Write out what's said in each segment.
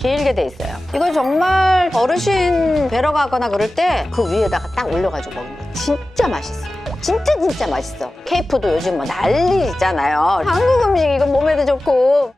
길게 돼 있어요. 이거 정말 어르신 뵈러 가거나 그럴 때 그 위에다가 딱 올려가지고 먹는 거 진짜 맛있어. 진짜 진짜 맛있어. 케이프도 요즘 뭐 난리잖아요. 한국 음식 이거 몸에도 좋고.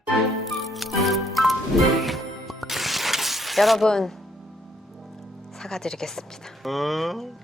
여러분 사과드리겠습니다.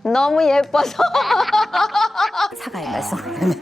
너무 예뻐서. 사과의 말씀을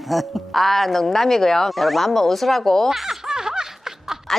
아 농담이고요. 여러분 한번 웃으라고.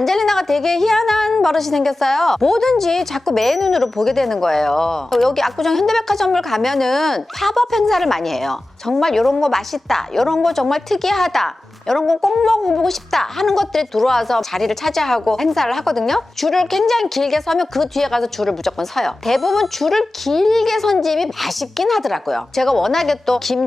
안젤리나가 되게 희한한 버릇이 생겼어요. 뭐든지 자꾸 매 눈으로 보게 되는 거예요. 여기 압구정 현대백화점을 가면은 팝업 행사를 많이 해요. 정말 이런 거 맛있다. 이런 거 정말 특이하다. 이런 거 꼭 먹어보고 싶다 하는 것들이 들어와서 자리를 차지하고 행사를 하거든요. 줄을 굉장히 길게 서면 그 뒤에 가서 줄을 무조건 서요. 대부분 줄을 길게 선 집이 맛있긴 하더라고요. 제가 워낙에 또 김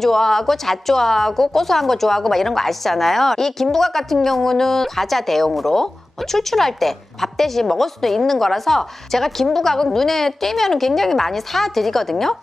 좋아하고 잣 좋아하고 고소한 거 좋아하고 막 이런 거 아시잖아요. 이 김부각 같은 경우는 과자 대용으로 어, 출출할 때 밥 대신 먹을 수도 있는 거라서 제가 김부각은 눈에 띄면 굉장히 많이 사드리거든요.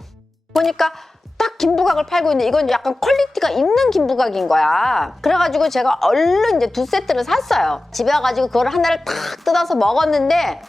보니까 딱 김부각을 팔고 있는데 이건 약간 퀄리티가 있는 김부각인 거야. 그래가지고 제가 얼른 이제 두 세트를 샀어요. 집에 와가지고 그걸 하나를 탁 뜯어서 먹었는데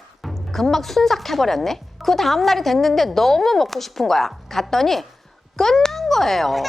금방 순삭해버렸네. 그 다음날이 됐는데 너무 먹고 싶은 거야. 갔더니 끝난 거예요.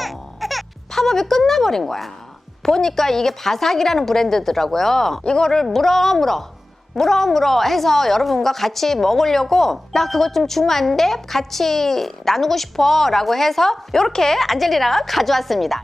팝업이 끝나버린 거야. 보니까 이게 바삭이라는 브랜드더라고요. 이거를 물어물어 물어물어 해서 여러분과 같이 먹으려고 나 그것 좀 주면 안 돼? 같이 나누고 싶어 라고 해서 이렇게 안젤리나가 가져왔습니다.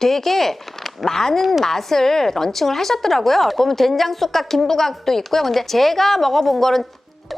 되게 많은 맛을 런칭을 하셨더라고요. 보면 된장쑥과 김부각도 있고요. 근데 제가 먹어본 거는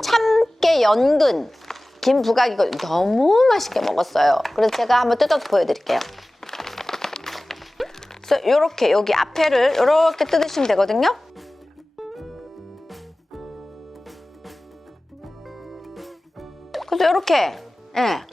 참깨 연근 김부각이거 너무 맛있게 먹었어요. 그래서 제가 한번 뜯어서 보여드릴게요. 그래서 이렇게 여기 앞에를 이렇게 뜯으시면 되거든요. 그래서 이렇게 예.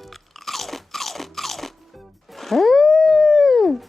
음.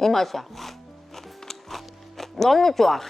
이 맛이야. 너무 좋아.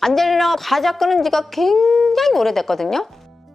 안젤리나가 과자 끓은 지가 굉장히 오래됐거든요.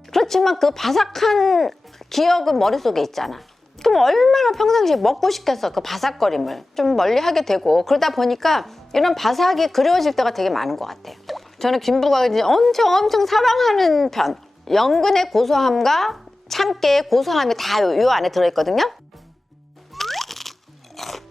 그렇지만 그 바삭한 기억은 머릿속에 있잖아. 그럼 얼마나 평상시에 먹고 싶겠어, 그 바삭거림을. 좀 멀리 하게 되고. 그러다 보니까 이런 바삭이 그리워질 때가 되게 많은 것 같아요. 저는 김부각을 엄청 엄청 사랑하는 편. 연근의 고소함과 참깨의 고소함이 다 요 안에 들어있거든요.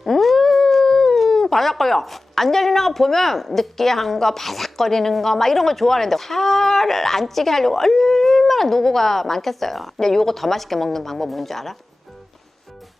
음, 바삭거려. 안젤리나가 보면 느끼한 거, 바삭거리는 거, 막 이런 거 좋아하는데 살을 안 찌게 하려고 얼마나 노고가 많겠어요. 근데 요거 더 맛있게 먹는 방법 뭔지 알아?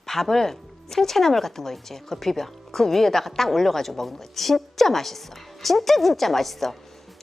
밥을 생채나물 같은 거 있지. 그거 비벼. 그 위에다가 딱 올려가지고 먹는 거야. 진짜 맛있어. 진짜 진짜 맛있어.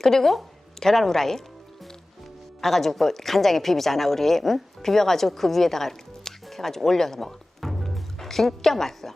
그리고 계란 후라이. 해가지고 그 간장에 비비잖아 우리. 응? 비벼가지고 그 위에다가 이렇게 탁 해가지고 올려서 먹어. 진짜 맛있어.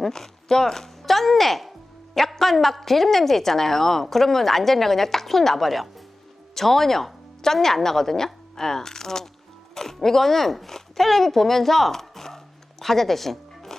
응? 저 쩐내. 약간 막 기름 냄새 있잖아요. 그러면 안젤리나 그냥 딱 손 놔버려. 전혀 쩐내 안 나거든요. 예. 어. 이거는 텔레비 보면서 과자 대신.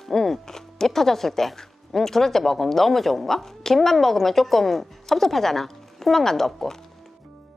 음, 입 터졌을 때. 음, 그럴 때 먹으면 너무 좋은 거? 김만 먹으면 조금 섭섭하잖아. 포만감도 없고.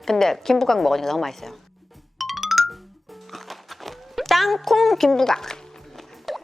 근데 김부각 먹으니까 너무 맛있어요. 땅콩 김부각.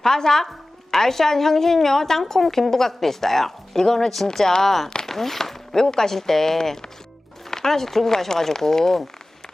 바삭 알찬 향신료 땅콩 김부각도 있어요. 이거는 진짜 응? 외국 가실 때 하나씩 들고 가셔가지고.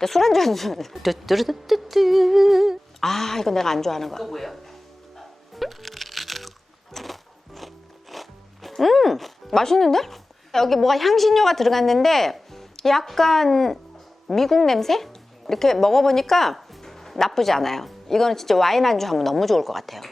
술 한잔. 뚜뚜루뚜뚜 아 이거 내가 안 좋아하는 거야 음, 맛있는데? 여기 뭐가 향신료가 들어갔는데 약간 미국 냄새? 이렇게 먹어보니까 나쁘지 않아요. 이거는 진짜 와인 안주 하면 너무 좋을 것 같아요.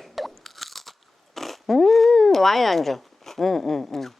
음, 와인 안주. 음, 음, 음.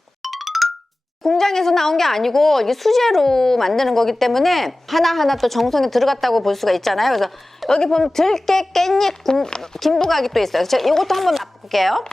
공장에서 나온 게 아니고 이게 수제로 만드는 거기 때문에 하나하나 또 정성이 들어갔다고 볼 수가 있잖아요. 그래서 여기 보면 들깨, 깻잎, 금- 김부각이 또 있어요. 제가 이것도 한번 맛볼게요.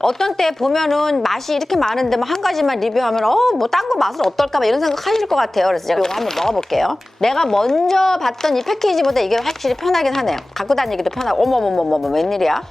어떤 때 보면은 맛이 이렇게 많은데 뭐 한 가지만 리뷰하면 어 뭐 딴 거 맛을 어떨까 막 이런 생각 하실 것 같아요. 그래서 제가 이거 한번 먹어볼게요. 내가 먼저 봤던 이 패키지보다 이게 확실히 편하긴 하네요. 갖고 다니기도 편하고 어머머머머머 웬일이야?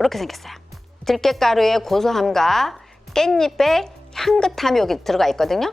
이렇게 생겼어요. 들깨가루의 고소함과 깻잎의 향긋함이 여기 들어가 있거든요.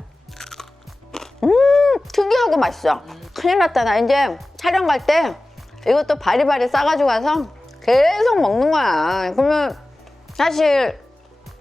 음 특이하고 맛있어. 큰일 났다 나 이제 촬영 갈 때 이것도 바리바리 싸가지고 가서 계속 먹는 거야. 그러면 사실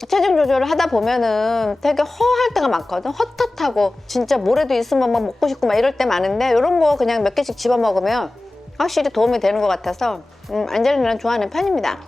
체중 조절을 하다 보면은 되게 허할 때가 많거든. 헛헛하고 진짜 모래도 있으면 막 먹고 싶고 막 이럴 때 많은데 이런 거 그냥 몇 개씩 집어 먹으면 확실히 도움이 되는 것 같아서 음, 안젤리나는 좋아하는 편입니다.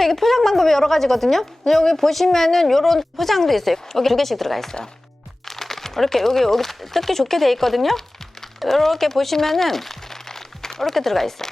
이게 포장 방법이 여러 가지거든요. 여기 보시면은 이런 포장도 있어요. 여기 두 개씩 들어가 있어요. 이렇게 여기 여기 뜯기 좋게 돼 있거든요. 이렇게 보시면은 이렇게 들어가 있어요.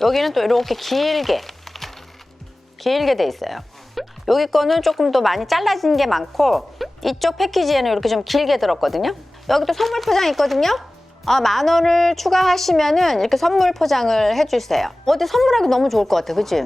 여기는 또 이렇게 길게 길게 돼 있어요. 여기 거는 조금 더 많이 잘라진 게 많고 이쪽 패키지에는 이렇게 좀 길게 들었거든요. 여기 또 선물 포장 있거든요. 아, 만 원을 추가하시면은 이렇게 선물 포장을 해주세요. 어디 선물하기 너무 좋을 것 같아, 그치?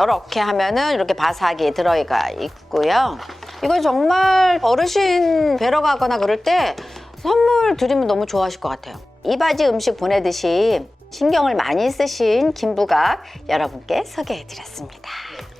이렇게 하면은 이렇게 바삭이 들어가 있고요. 이거 정말 어르신 뵈러 가거나 그럴 때 선물 드리면 너무 좋아하실 것 같아요. 이바지 음식 보내듯이 신경을 많이 쓰신 김부각 여러분께 소개해드렸습니다.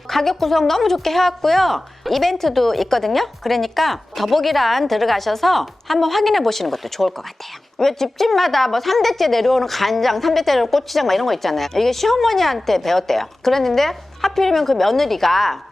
가격 구성 너무 좋게 해왔고요. 이벤트도 있거든요. 그러니까 더보기란 들어가셔서 한번 확인해 보시는 것도 좋을 것 같아요. 왜 집집마다 뭐 3대째 내려오는 간장, 3대째 내려오는 고추장 막 이런 거 있잖아요. 이게 시어머니한테 배웠대요. 그랬는데 하필이면 그 며느리가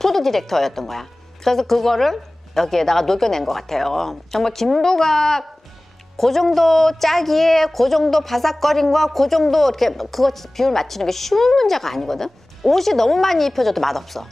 푸드 디렉터였던 거야. 그래서 그거를 여기에다가 녹여낸 것 같아요. 정말 김부각 그 정도 짜기에 그 정도 바삭거림과 그 정도 이렇게 그거 비율 맞추는 게 쉬운 문제가 아니거든. 옷이 너무 많이 입혀져도 맛없어.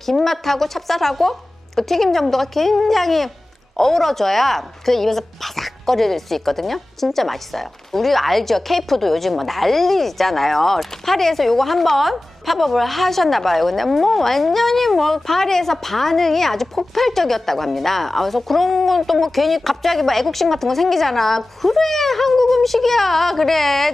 김맛하고 찹쌀하고 그 튀김 정도가 굉장히 어우러져야 그 입에서 바삭거릴 수 있거든요. 진짜 맛있어요. 우리 알죠? 케이프도 요즘 뭐 난리잖아요. 파리에서 요거 한번 팝업을 하셨나 봐요. 근데 뭐 완전히 뭐 파리에서 반응이 아주 폭발적이었다고 합니다. 아, 그래서 그런 건 또 뭐 괜히 갑자기 뭐 애국심 같은 거 생기잖아. 그래 한국 음식이야. 그래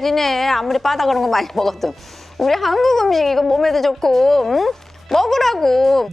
니네 아무리 바다 그런 거 많이 먹어도 우리 한국 음식 이거 몸에도 좋고 응? 먹으라고.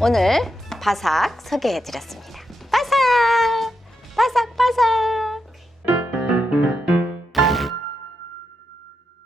오늘 바삭 소개해드렸습니다. 바삭 바삭 바삭